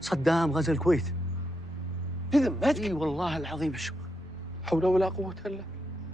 صدام غزا الكويت. بذمتك إي والله العظيم شو حول ولا قوة إلا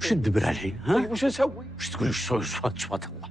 وش الدبر الحين؟ ها؟ طيب وش نسوي؟ وش تقول؟ وش تسوي؟ صفات صفات الله.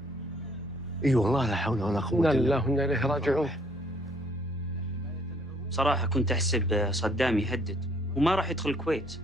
إي والله لا حول ولا إنا إلا لله وإنا إليه راجعون. صراحة كنت أحسب صدام يهدد وما راح يدخل الكويت.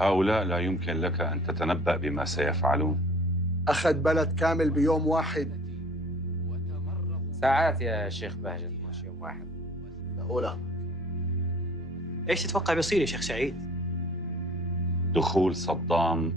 هؤلاء لا يمكن لك أن تتنبأ بما سيفعلون. أخذ بلد كامل بيوم واحد. ساعات يا شيخ بهجت مش يوم واحد. أولى إيش تتوقع بيصير يا شيخ سعيد؟ دخول صدام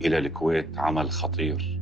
إلى الكويت عمل خطير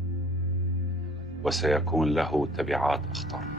وسيكون له تبعات أخطر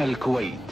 الكويت.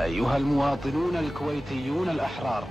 أيها المواطنون الكويتيون الأحرار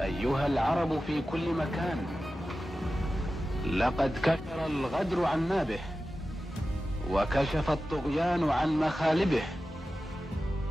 أيها العرب في كل مكان لقد كشر الغدر عن نابه وكشف الطغيان عن مخالبه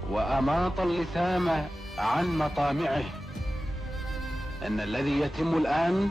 وأماط اللثام عن مطامعه. أن الذي يتم الآن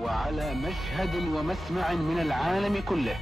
وعلى مشهد ومسمع من العالم كله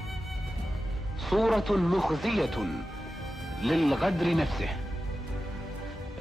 صورة مخزية للغدر نفسه.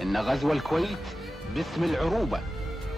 إن غزو الكويت باسم العروبة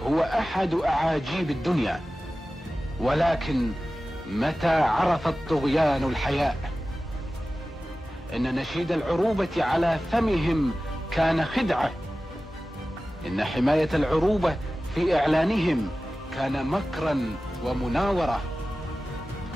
هو أحد أعاجيب الدنيا ولكن متى عرف الطغيان الحياء؟ إن نشيد العروبة على فمهم كان خدعة. إن حماية العروبة في إعلانهم كان مكرا ومناورة.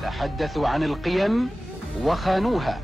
تحدثوا عن القيم وخانوها.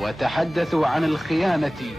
وتحدثوا عن الخيانة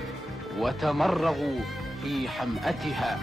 وتمرغوا في حمأتها.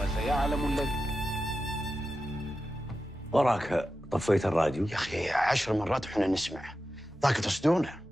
وسيعلم الذي وراك طفيت الراديو. يا أخي عشر مرات إحنا نسمع. ضاقت صدورنا.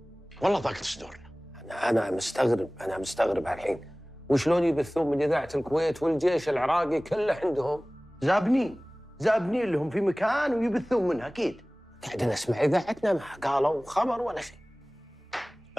والله ضاقت صدورنا. أنا أنا مستغرب أنا مستغرب الحين وشلون يبثون من اذاعه الكويت والجيش العراقي كله عندهم؟ زابنين زابنين لهم في مكان ويبثون منها أكيد. قاعد نسمع إذاعتنا ما قالوا خبر ولا شيء.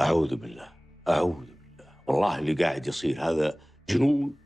أعوذ بالله أعوذ بالله. والله اللي قاعد يصير هذا جنون.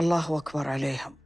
الله أكبر عليهم.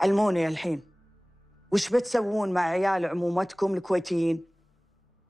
علموني الحين وش بتسوون مع عيال عمومتكم الكويتيين؟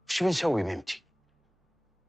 وش بنسوي بنتي؟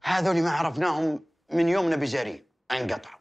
هذول ما عرفناهم من يوم نبي زارين انقطع.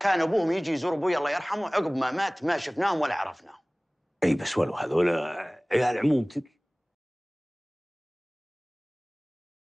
كان أبوهم يجي يزور أبوي الله يرحمه عقب ما مات ما شفناهم ولا عرفناهم. أي بس ولو هذول عيال عمومتك.